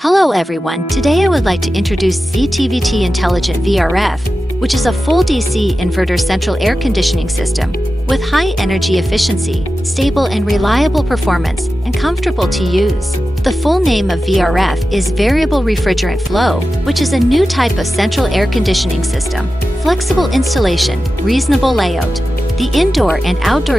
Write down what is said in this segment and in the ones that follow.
Hello everyone, today I would like to introduce ZTVT Intelligent VRF, which is a full DC inverter central air conditioning system with high energy efficiency, stable and reliable performance, and comfortable to use. The full name of VRF is Variable Refrigerant Flow, which is a new type of central air conditioning system. Flexible installation, reasonable layout, the indoor and outdoor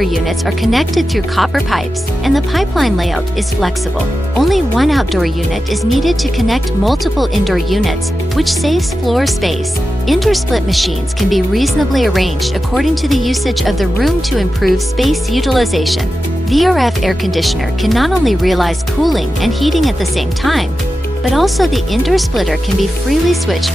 units are connected through copper pipes, and the pipeline layout is flexible. Only one outdoor unit is needed to connect multiple indoor units, which saves floor space. Indoor split machines can be reasonably arranged according to the usage of the room to improve space utilization. VRF air conditioner can not only realize cooling and heating at the same time, but also the indoor splitter can be freely switched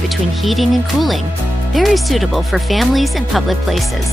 between heating and cooling, very suitable for families and public places.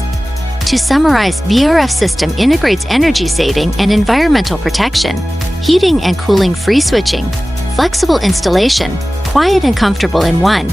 To summarize, VRF system integrates energy saving and environmental protection, heating and cooling free switching, flexible installation, quiet and comfortable in one.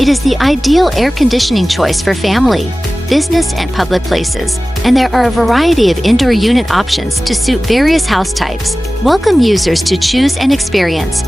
It is the ideal air conditioning choice for family, business, and public places, and there are a variety of indoor unit options to suit various house types. Welcome users to choose and experience.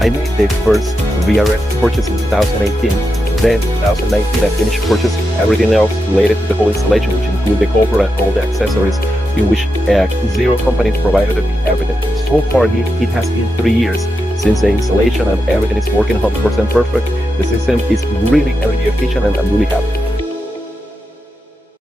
I made the first VRF purchase in 2018 then, in 2019, I finished purchasing everything else related to the whole installation, which include the cover and all the accessories, in which uh, zero companies provided me everything. So far, it, it has been three years since the installation and everything is working 100% perfect. The system is really energy efficient and I'm really happy.